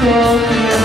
broken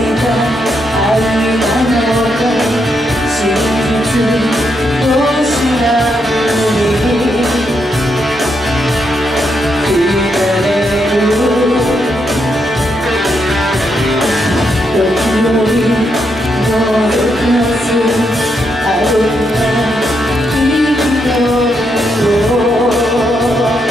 た。あなのか。真実